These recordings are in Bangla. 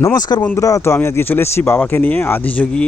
নমস্কার বন্ধুরা, তো আমি আজকে চলে এসেছি বাবাকে নিয়ে আদিযোগী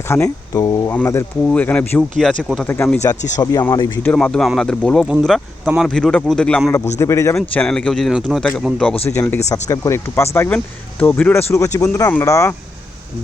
এখানে। তো আপনাদের পুরো এখানে ভিউ কী আছে, কোথা থেকে আমি যাচ্ছি, সবই আমার এই ভিডিওর মাধ্যমে আপনাদের বলব বন্ধুরা। তো আমার ভিডিওটা পুরো দেখলে আপনারা বুঝতে পেরে যাবেন। চ্যানেলে কেউ যদি নতুন হয়ে থাকে বন্ধুরা, অবশ্যই চ্যানেলটিকে সাবস্ক্রাইব করে একটু পাশে থাকবেন। তো ভিডিওটা শুরু করছি বন্ধুরা, আপনারা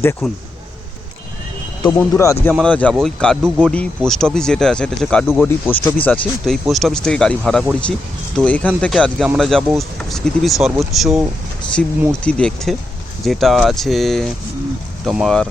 দেখুন। তো বন্ধুরা, আজকে আমরা যাব ওই কাডুগড়ি পোস্ট অফিস যেটা আছে, এটা হচ্ছে কাডুগড়ি পোস্ট অফিস আছে। তো এই পোস্ট অফিস থেকে গাড়ি ভাড়া করেছি। তো এখান থেকে আজকে আমরা যাব পৃথিবীর সর্বোচ্চ শিব মূর্তি দেখতে। যেটা আছে তোমার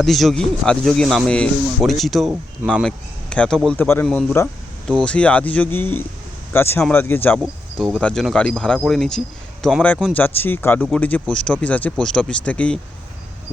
আদিযোগী আদিযোগী নামে পরিচিত, নামে খ্যাত বলতে পারেন বন্ধুরা। তো সেই আদিযোগী কাছে আমরা আজকে যাব। তো তার জন্য গাড়ি ভাড়া করে নিয়েছি তো আমরা এখন যাচ্ছি কাডুগড়ি যে পোস্ট অফিস আছে, পোস্ট অফিস থেকেই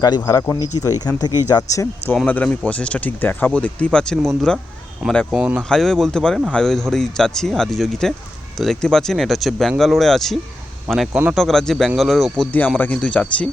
গাড়ি ভাড়া করে নিয়েছি তো এখান থেকেই যাচ্ছে। তো আপনাদের আমি প্রসেসটা ঠিক দেখাবো। দেখতেই পাচ্ছেন বন্ধুরা, আমরা এখন হাইওয়ে বলতে পারেন। হাইওয়ে ধরেই যাচ্ছি আদিযোগীতে। তো দেখতে পাচ্ছেন, এটা হচ্ছে ব্যাঙ্গালোরে আছি। মানে কর্ণাটক রাজ্যে ব্যাঙ্গালোরের ওপর দিয়ে আমরা কিন্তু যাচ্ছি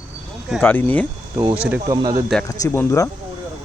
গাড়ি নিয়ে। তো সেটা একটু আপনাদের দেখাচ্ছি বন্ধুরা।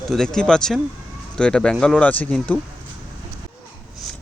তো দেখতেই পাচ্ছেন, তো এটা ব্যাঙ্গালোর আছে কিন্তু।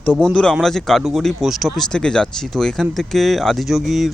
তো বন্ধুরা, আমরা যে কাডুগড়ি পোস্ট অফিস থেকে যাচ্ছি, তো এখান থেকে আদিযোগীর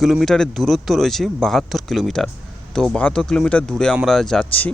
কিলোমিটারের দূরত্ব রয়েছে বাহাত্তর কিলোমিটার। তো বাহাত্তর কিলোমিটার দূরে আমরা যাচ্ছি,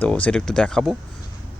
তো সেটা একটু দেখাবো।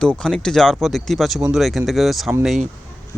তো খানিকটা যাওয়ার পর দেখতেই পাচ্ছ বন্ধুরা, এখান থেকে সামনেই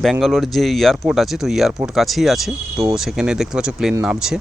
ব্যাঙ্গালোর যে এয়ারপোর্ট আছে, তো এয়ারপোর্ট কাছেই আছে। তো সেখানে দেখতে পাচ্ছ প্লেন নামছে।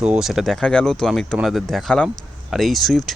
তো সেটা দেখা গেল, তো আমি একটু আপনাদের দেখালাম। আর এই সুইফট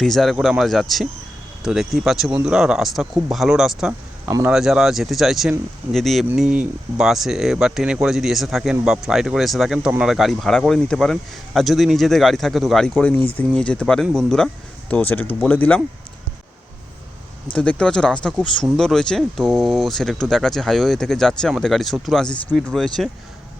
ডিজায়ারে করে আমরা যাচ্ছি। তো দেখতেই পাচ্ছ বন্ধুরা, রাস্তা খুব ভালো রাস্তা। আপনারা যারা যেতে চাইছেন, যদি এমনি বাসে বা ট্রেনে করে যদি এসে থাকেন বা ফ্লাইটে করে এসে থাকেন, তো আপনারা গাড়ি ভাড়া করে নিতে পারেন। আর যদি নিজেদের গাড়ি থাকে, তো গাড়ি করে নিয়ে নিয়ে যেতে পারেন বন্ধুরা। তো সেটা একটু বলে দিলাম। তো দেখতে পাচ্ছ, রাস্তা খুব সুন্দর রয়েছে। তো সেটা একটু দেখাচ্ছে হাইওয়ে থেকে যাচ্ছে। আমাদের গাড়ি সত্তর আশি স্পিড রয়েছে।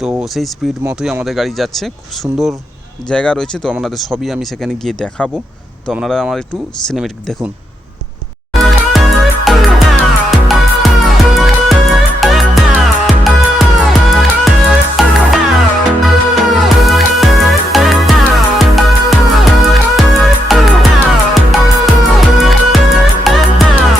তো সেই স্পিড মতোই আমাদের গাড়ি যাচ্ছে। খুব সুন্দর জায়গা রয়েছে। তো আপনাদের সবই আমি সেখানে গিয়ে দেখাবো। তো আপনারা আমার একটু সিনেমেটিক দেখুন।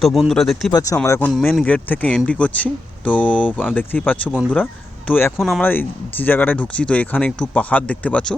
তো বন্ধুরা দেখতেই পাচ্ছ, আমরা এখন মেন গেট থেকে এন্ট্রি করছি। তো দেখতেই পাচ্ছ বন্ধুরা, তো এখন আমরা যে জায়গাটায় ঢুকছি, তো এখানে একটু পাহাড় দেখতে পাচ্ছ।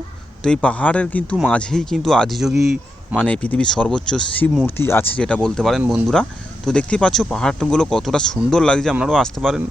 তো এই পাহাড়ের কিন্তু মাঝেই কিন্তু আদিযোগী মানে পৃথিবীর সর্বোচ্চ শিব মূর্তি আছে যেটা বলতে পারেন বন্ধুরা। তো দেখতেই পাচ্ছ পাহাড়গুলো কতটা সুন্দর লাগছে, আপনারাও আসতে পারেন।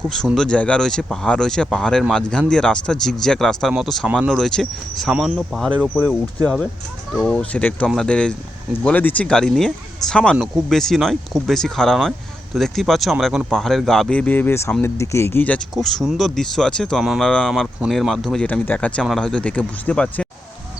খুব সুন্দর জায়গা রয়েছে, পাহাড় রয়েছে, পাহাড়ের মাঝখান দিয়ে রাস্তা ঝিকঝ্যাক রাস্তার মতো সামান্য রয়েছে। সামান্য পাহাড়ের ওপরে উঠতে হবে। তো সেটা একটু আপনাদের বলে দিচ্ছি গাড়ি নিয়ে। সামান্য, খুব বেশি নয়, খুব বেশি খাড়া নয়। তো দেখতেই পাচ্ছ, আমরা এখন পাহাড়ের গা বেয়ে বেয়ে বেয়ে সামনের দিকে এগিয়ে যাচ্ছি। খুব সুন্দর দৃশ্য আছে। তো আপনারা আমার ফোনের মাধ্যমে যেটা আমি দেখাচ্ছি, আপনারা হয়তো দেখে বুঝতে পারছেন।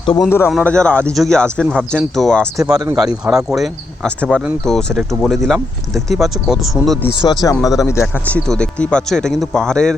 তো বন্ধুরা, আপনারা যারা আদিযোগী আসবেন ভাবছেন, তো আসতে পারেন গাড়ি ভাড়া করে আসতে পারেন। তো সেটা একটু বলে দিলাম। দেখতেই পাচ্ছ, কত সুন্দর দৃশ্য আছে আপনাদের আমি দেখাচ্ছি। তো দেখতেই পাচ্ছ, এটা কিন্তু পাহাড়ের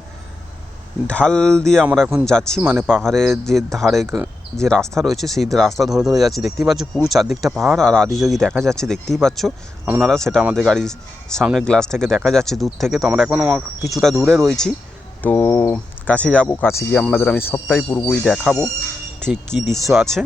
ঢাল দিয়ে আমরা এখন যাচ্ছি। মানে পাহাড়ের যে ধারে যে রাস্তা রয়েছে, সেই রাস্তা ধরে ধরে যাচ্ছি। দেখতেই পাচ্ছ পুরো চারদিকটা পাহাড় আর আদিযোগী দেখা যাচ্ছে, দেখতেই পাচ্ছ। আপনারা সেটা আমাদের গাড়ির সামনের গ্লাস থেকে দেখা যাচ্ছে দূর থেকে। তো আমরা এখনও কিছুটা দূরে রয়েছি। তো কাছে যাব, কাছে গিয়ে আপনাদের আমি সবটাই পুরোপুরি দেখাবো, ঠিক কী দৃশ্য আছে।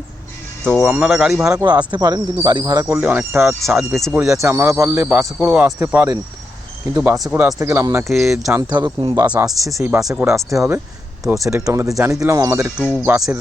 তো আপনারা গাড়ি ভাড়া করে আসতে পারেন, কিন্তু গাড়ি ভাড়া করলে অনেকটা চার্জ বেশি পড়ে যাচ্ছে। আপনারা পারলে বাসে করেও আসতে পারেন। কিন্তু বাসে করে আসতে গেলে আপনাকে জানতে হবে কোন বাস আসছে, সেই বাসে করে আসতে হবে। তো সেটা একটু আপনাদের জানিয়ে দিলাম। আমাদের একটু বাসের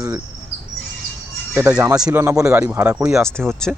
এটা জানা ছিল না বলে গাড়ি ভাড়া করেই আসতে হচ্ছে।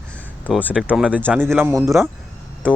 তো সেটা একটু আপনাদের জানিয়ে দিলাম বন্ধুরা। তো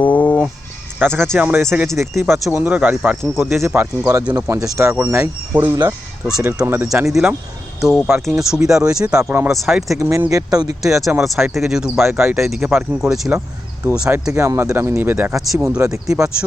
কাছাকাছি আমরা এসে গেছি, দেখতেই পাচ্ছ বন্ধুরা, গাড়ি পার্কিং করে দিয়েছে। পার্কিং করার জন্য পঞ্চাশ টাকা করে নেয় ফোর হুইলার তো সেটা একটু আপনাদের জানিয়ে দিলাম। তো পার্কিংয়ের সুবিধা রয়েছে। তারপর আমরা সাইড থেকে মেন গেটটা ওই দিকটাই আছে। আমরা সাইড থেকে যেহেতু বাইক গাড়িটা এদিকে পার্কিং করেছিলাম। তো সাইড থেকে আপনাদের আমি নেবে দেখাচ্ছি বন্ধুরা, দেখতেই পাচ্ছ।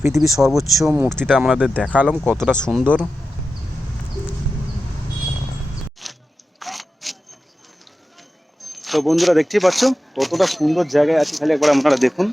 পৃথিবীর সর্বোচ্চ মূর্তিটা আমাদের দেখালাম, কতটা সুন্দর। তো বন্ধুরা দেখতেই পাচ্ছ, কতটা সুন্দর জায়গায় আছে। খালি একবার আপনারা দেখুন।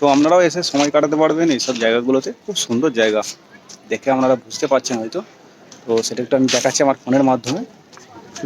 তো আপনারাও এসে সময় কাটাতে পারবেন এইসব জায়গাগুলোতে। খুব সুন্দর জায়গা। দেখে আপনারা বুঝতে পারছেন হয়তো। তো সেটা একটু আমি দেখাচ্ছি আমার ফোনের মাধ্যমে।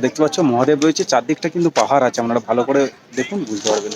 দেখতে পাচ্ছ, মহাদেব রয়েছে। চারদিকটা কিন্তু পাহাড় আছে। আপনারা ভালো করে দেখুন, বুঝতে পারবেন।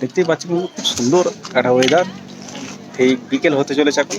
দেখতেই পাচ্ছি খুব সুন্দর একটা ওয়েদার এই বিকেল হতে চলেছে এখন।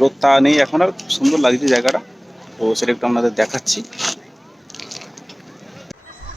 রোদ তা নেই এখন আর। খুব সুন্দর লাগছে জায়গাটা। তো সেটা একটু আপনাদের দেখাচ্ছি।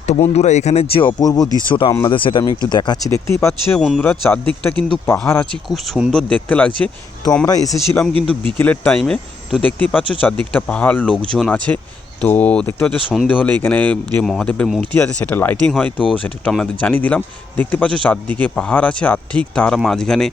তো বন্ধুরা এখানের যে অপূর্ব দৃশ্যটা আপনাদের সেটা আমি একটু দেখাচ্ছি। দেখতেই পাচ্ছে বন্ধুরা, চারদিকটা কিন্তু পাহাড় আছে, খুব সুন্দর দেখতে লাগছে। তো আমরা এসেছিলাম কিন্তু বিকেলের টাইমে তো দেখতেই পাচ্ছ চারদিকটা পাহাড়, লোকজন আছে। তো দেখতে পাচ্ছ সন্ধে হলে এখানে যে মহাদেবের মূর্তি আছে, সেটা লাইটিং হয়। তো সেটা একটু আপনাদের জানিয়ে দিলাম। দেখতে পাচ্ছ চারদিকে পাহাড় আছে আর ঠিক তার মাঝখানে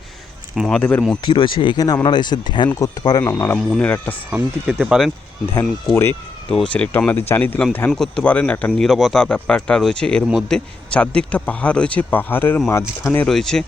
মহাদেবের মূর্তি রয়েছে। এখানে আপনারা এসে ধ্যান করতে পারেন, আপনারা মনের একটা শান্তি পেতে পারেন। ধ্যান করে তো সেটা একটু আপনাদের জানিয়ে দিলাম। ধ্যান করতে পারেন, একটা নীরবতা ব্যাপার একটা রয়েছে। এর মধ্যে চারদিকটা পাহাড় রয়েছে, পাহাড়ের মাঝখানে রয়েছে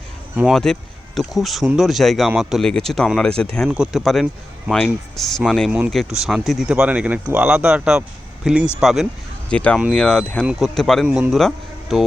মহাদেব। তো খুব সুন্দর জায়গা আমার তো লেগেছে, তো আপনারা এসে ধ্যান করতে পারেন। মাইন্ড মানে মনকে একটু শান্তি দিতে পারেন, এখানে একটু আলাদা একটা ফিলিংস পাবেন, যেটা আপনারা ধ্যান করতে পারেন বন্ধুরা। তো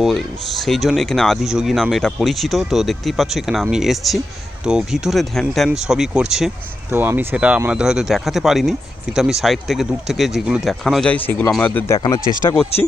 সেই জন্য এখানে আদিযোগী নামে এটা পরিচিত, তো দেখতেই পাচ্ছ এখানে আমি এসছি। তো ভিতরে ধ্যান ট্যান সবই করছে। তো আমি সেটা আপনাদের হয়তো দেখাতে পারিনি, কিন্তু আমি সাইড থেকে দূর থেকে যেগুলো দেখানো যায় সেগুলো আপনাদের দেখানোর চেষ্টা করছি।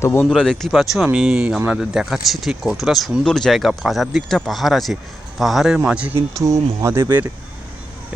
তো বন্ধুরা দেখতেই পাচ্ছ, আমি আপনাদের দেখাচ্ছি ঠিক কতটা সুন্দর জায়গা। পাহাড় দিকটা পাহাড় আছে। পাহাড়ের মাঝে কিন্তু মহাদেবের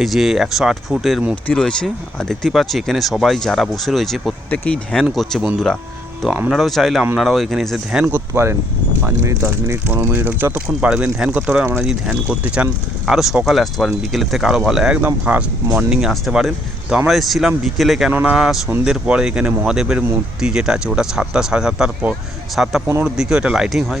এই যে একশো আট ফুটের মূর্তি রয়েছে। আর দেখতেই পাচ্ছি, এখানে সবাই যারা বসে রয়েছে, প্রত্যেকেই ধ্যান করছে বন্ধুরা। তো আপনারাও চাইলে আপনারাও এখানে এসে ধ্যান করতে পারেন। পাঁচ মিনিট দশ মিনিট পনেরো মিনিট হোক যতক্ষণ পারবেন ধ্যান করতে পারেন। আপনারা যদি ধ্যান করতে চান আরও সকালে আসতে পারেন বিকেলের থেকে আরও ভালো। একদম ফার্স্ট মর্নিংয়ে আসতে পারেন। তো আমরা এসেছিলাম বিকেলে কেননা সন্ধ্যের পরে এখানে মহাদেবের মূর্তি যেটা আছে ওটা সাতটা সাড়ে সাতটার পর সাতটা পনেরোর দিকে ওটা লাইটিং হয়।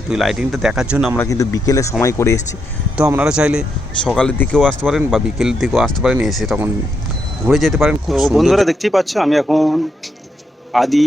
তো ওই লাইটিংটা দেখার জন্য আমরা কিন্তু বিকেলে সময় করে এসেছি। তো আপনারা চাইলে সকালের দিকেও আসতে পারেন বা বিকেলের দিকেও আসতে পারেন এসে তখন ঘুরে যেতে পারেন। খুব বন্ধুরা দেখতেই পাচ্ছ আমি এখন আদি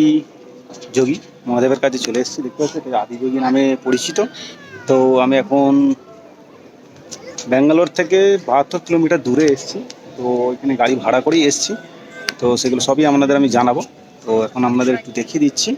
যোগী মহাদেবের কাছে চলে এসেছি দেখতে পাচ্ছি এটা আদি যোগী নামে পরিচিত। তো আমি এখন ব্যাঙ্গালোর থেকে বাহাত্তর কিলোমিটার দূরে এসেছি। তো এখানে গাড়ি ভাড়া করেই এসেছি। তো সেগুলো সবই আপনাদের আমি জানাব। তো এখন আপনাদের একটু দেখিয়ে দিচ্ছি।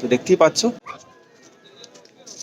তো দেখতেই পাচ্ছ।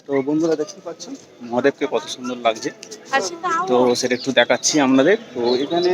তো বন্ধুরা দেখতেই পাচ্ছ মহাদেবকে কত সুন্দর লাগছে। তো সেটা একটু দেখাচ্ছি আপনাদের। তো এখানে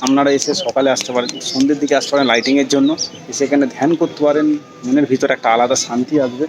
আপনারা এসে সকালে আসতে পারেন, সন্ধ্যের দিকে আসতে পারেন লাইটিংয়ের জন্য। এসে এখানে ধ্যান করতে পারেন, মনের ভিতরে একটা আলাদা শান্তি আসবে।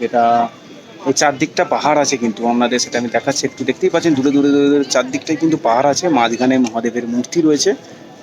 এটা এই চারদিকটা পাহাড় আছে কিন্তু আপনাদের সেটা আমি দেখাচ্ছি, একটু দেখতেই পাচ্ছেন, দূরে দূরে দূরে দূরে চারদিকটাই কিন্তু পাহাড় আছে, মাঝখানে মহাদেবের মূর্তি রয়েছে।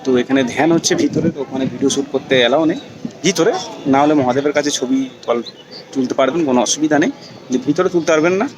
তো এখানে ধ্যান হচ্ছে ভিতরে, তো ওখানে ভিডিও শ্যুট করতে এলাও নেই। ভিতরে, না হলে মহাদেবের কাছে ছবি তল- তুলতে পারবেন, কোনো অসুবিধা নেই। কিন্তু ভিতরে তুলতে পারবেন না।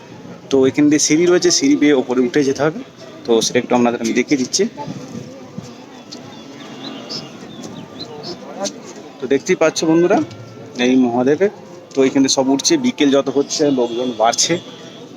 তো এখান দিয়ে সিঁড়ি রয়েছে, সিঁড়ি বেয়ে ওপরে উঠে যেতে হবে। তো সেটা একটু আপনাদের আমি দেখিয়ে দিচ্ছি। তো দেখতেই পাচ্ছ বন্ধুরা, এই মহাদেবের তো এখানে সব উঠছে, বিকেল যত হচ্ছে, লোকজন বাড়ছে।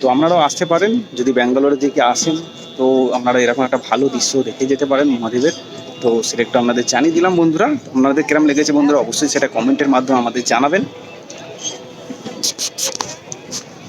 তো আপনারাও আসতে পারেন, যদি ব্যাঙ্গালোরের দিকে আসেন, তো আপনারা এরকম একটা ভালো দৃশ্য দেখে যেতে পারেন মহাদেবের। তো সেটা একটু আপনাদের জানিয়ে দিলাম বন্ধুরা। আপনাদের কিরম লেগেছে বন্ধুরা, অবশ্যই সেটা কমেন্টের মাধ্যমে আমাদের জানাবেন।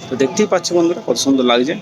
তো দেখতেই পাচ্ছ বন্ধুরা, কত সুন্দর লাগছে।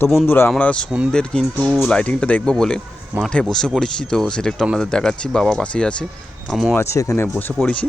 তো বন্ধুরা, আমরা সন্ধ্যের কিন্তু লাইটিংটা দেখব বলে মাঠে বসে পড়েছি, তো সেটা একটু আপনাদের দেখাচ্ছি, বাবা পাশেই আছে। আমিও আছি, এখানে বসে পড়েছি।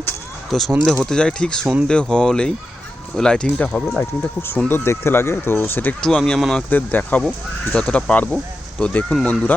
তো সন্ধে হতে যায়, ঠিক সন্ধে হলেই লাইটিংটা হবে। লাইটিংটা খুব সুন্দর দেখতে লাগে, তো সেটা একটু আমি আমাদের দেখাবো, যতটা পারব। তো দেখুন বন্ধুরা।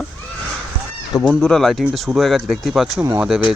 তো বন্ধুরা লাইটিংটা শুরু হয়ে গেছে, দেখতেই পাচ্ছ, মহাদেবের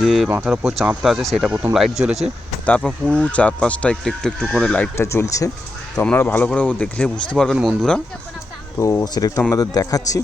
যে মাথার ওপর চাঁদটা আছে, সেটা প্রথম লাইট জ্বলেছে। তারপর পুরো চারপাশটা একটু একটু একটু করে লাইটটা জ্বলছে। তো আপনারা ভালো করে দেখলে বুঝতে পারবেন বন্ধুরা। তো সেটা একটু আপনাদের দেখাচ্ছি।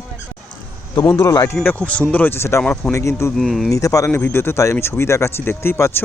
তো বন্ধুরা লাইটিংটা খুব সুন্দর হয়েছে, সেটা আমার ফোনে কিন্তু নিতে পারেনি ভিডিওতে, তাই আমি ছবি দেখাচ্ছি, দেখতেই পাচ্ছ।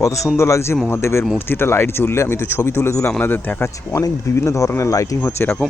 কত সুন্দর লাগছে, মহাদেবের মূর্তিটা লাইট জ্বললে, আমি তো ছবি তুলে তুলে আপনাদের দেখাচ্ছি, অনেক বিভিন্ন ধরনের লাইটিং হচ্ছে এরকম।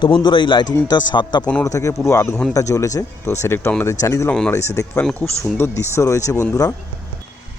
তো বন্ধুরা, এই লাইটিংটা সাতটা পনেরো থেকে পুরো আধ ঘণ্টা জ্বলেছে, তো সেটা একটু আপনাদের জানিয়ে দিলাম, আপনারা এসে দেখতে পারেন, খুব সুন্দর দৃশ্য রয়েছে বন্ধুরা।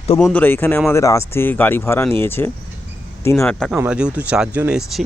তো বন্ধুরা, এখানে আমাদের আসতে গাড়ি ভাড়া নিয়েছে তিন হাজার টাকা, আমরা যেহেতু চারজন এসেছি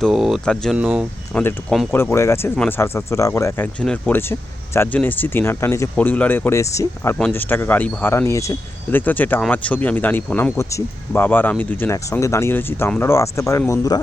তো তার জন্য আমাদের একটু কম করে পড়ে গেছে মানে সাড়ে সাতশো টাকা করে এক একজনের পড়েছে। চারজন এসেছি, তিন হাজার টাকা নিয়েছে ফোর হুইলারে করে এসেছি আর পঞ্চাশ টাকা গাড়ি ভাড়া নিয়েছে। দেখতে পাচ্ছি, এটা আমার ছবি, আমি দাঁড়িয়ে প্রণাম করছি। বাবা আর আমি দুজন একসঙ্গে দাঁড়িয়ে রয়েছি, তো আপনারাও আসতে পারেন বন্ধুরা।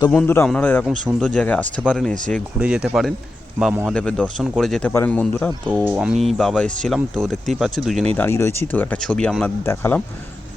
তো বন্ধুরা, আপনারা এরকম সুন্দর জায়গায় আসতে পারেন, এসে ঘুরে যেতে পারেন বা মহাদেবের দর্শন করে যেতে পারেন বন্ধুরা। তো আমি বাবা এসেছিলাম, তো দেখতেই পাচ্ছি, দুজনেই দাঁড়িয়ে রয়েছি, তো একটা ছবি আপনাদের দেখালাম।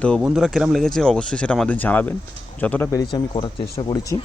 তো বন্ধুরা, কিরম লেগেছে অবশ্যই সেটা আমাদের জানাবেন। যতটা পেরেছি আমি করার চেষ্টা করেছি।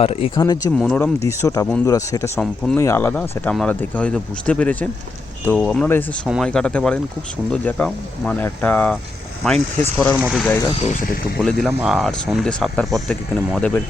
আর এখানের যে মনোরম দৃশ্যটা বন্ধুরা, সেটা সম্পূর্ণই আলাদা, সেটা আপনারা দেখে হয়তো বুঝতে পেরেছেন। তো আপনারা এসে সময় কাটাতে পারেন, খুব সুন্দর জায়গা মানে একটা মাইন্ড ফ্রেশ করার মতো জায়গা। তো সেটা একটু বলে দিলাম, আর সন্ধ্যে সাতটার পর থেকে এখানে মহাদেবের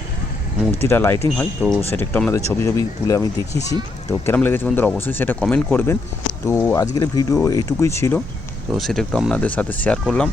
মূর্তিটা লাইটিং হয়, তো সেটা একটু আপনাদের ছবি ছবি তুলে আমি দেখিয়েছি। তো কেরম লেগেছে বন্ধুরা, অবশ্যই সেটা কমেন্ট করবেন। তো আজকের ভিডিও এইটুকুই ছিল, তো সেটা একটু আপনাদের সাথে শেয়ার করলাম।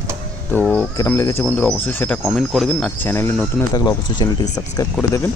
তো কেরম লেগেছে বন্ধুরা, অবশ্যই সেটা কমেন্ট করবেন আর চ্যানেলে নতুন হয়ে থাকলে অবশ্যই চ্যানেলটিকে সাবস্ক্রাইব করে দেবেন।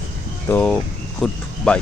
তো গুড বাই